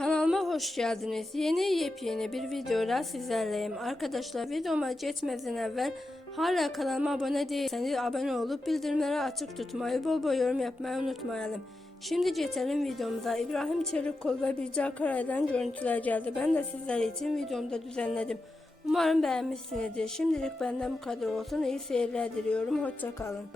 Kanalıma hoş geldiniz. Yeni yepyeni bir videoyla sizlerleyim. Arkadaşlar videoma geçmeden evvel hala kanalıma abone değilseniz abone olup bildirimleri açık tutmayı, bol bol yorum yapmayı unutmayalım. Şimdi geçelim videomuza. İbrahim Çelikkol ve Birce Karay'dan görüntüler geldi. Ben de sizler için videomda düzenledim. Umarım beğenmişsinizdir. Şimdilik benden bu kadar olsun. İyi seyirler diliyorum. Hoşça kalın.